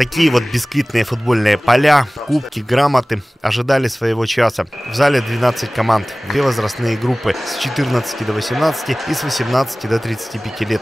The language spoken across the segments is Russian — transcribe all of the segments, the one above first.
Такие вот бисквитные футбольные поля, кубки, грамоты ожидали своего часа. В зале 12 команд, две возрастные группы с 14 до 18 и с 18 до 35 лет.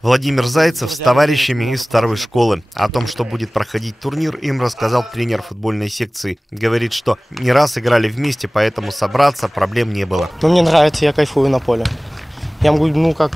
Владимир Зайцев с товарищами из второй школы. О том, что будет проходить турнир, им рассказал тренер футбольной секции. Говорит, что не раз играли вместе, поэтому собраться проблем не было. Ну, мне нравится, я кайфую на поле. Я могу, ну, как,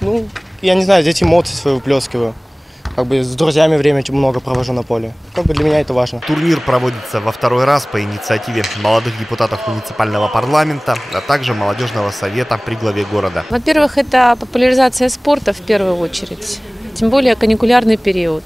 ну, я не знаю, здесь эмоции свои выплескиваю как бы с друзьями время много провожу на поле. Как бы для меня это важно. Турнир проводится во второй раз по инициативе молодых депутатов муниципального парламента, а также молодежного совета при главе города. Во-первых, это популяризация спорта в первую очередь, тем более каникулярный период.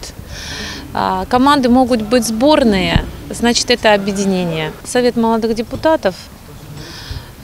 А, команды могут быть сборные, значит это объединение. Совет молодых депутатов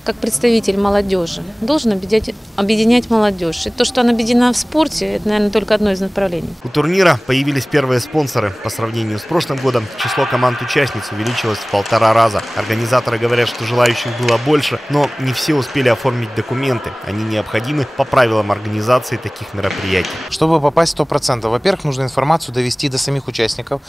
как представитель молодежи, должен объединять, объединять молодежь. И то, что она объединена в спорте, это, наверное, только одно из направлений. У турнира появились первые спонсоры. По сравнению с прошлым годом число команд-участниц увеличилось в полтора раза. Организаторы говорят, что желающих было больше, но не все успели оформить документы. Они необходимы по правилам организации таких мероприятий. Чтобы попасть 100%, во-первых, нужно информацию довести до самих участников,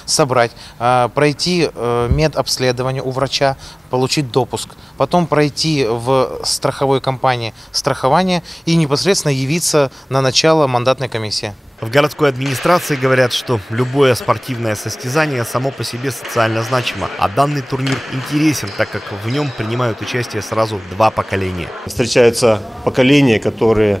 собрать, а, пройти э, медобследование у врача, получить допуск, потом пройти в страховой компании страхование и непосредственно явиться на начало мандатной комиссии. В городской администрации говорят, что любое спортивное состязание само по себе социально значимо, а данный турнир интересен, так как в нем принимают участие сразу два поколения. Встречаются поколения, которые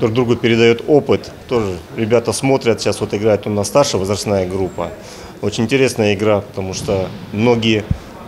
друг другу передают опыт. Тоже ребята смотрят, сейчас вот играет у нас старшая возрастная группа. Очень интересная игра, потому что многие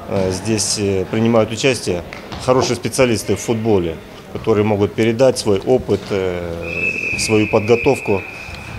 э, здесь э, принимают участие хорошие специалисты в футболе, которые могут передать свой опыт, э, свою подготовку.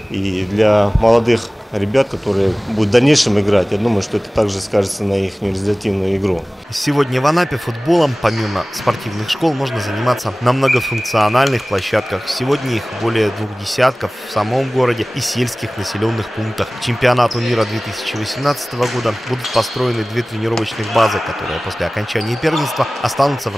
И для молодых ребят, которые будут в дальнейшем играть, я думаю, что это также скажется на их результативную игру. Сегодня в Анапе футболом, помимо спортивных школ, можно заниматься на многофункциональных площадках. Сегодня их более двух десятков в самом городе и сельских населенных пунктах. К чемпионату мира 2018 года будут построены две тренировочных базы, которые после окончания первенства останутся в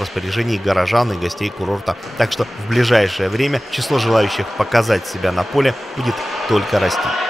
распоряжении горожан и гостей курорта. Так что в ближайшее время число желающих показать себя на поле будет только расти.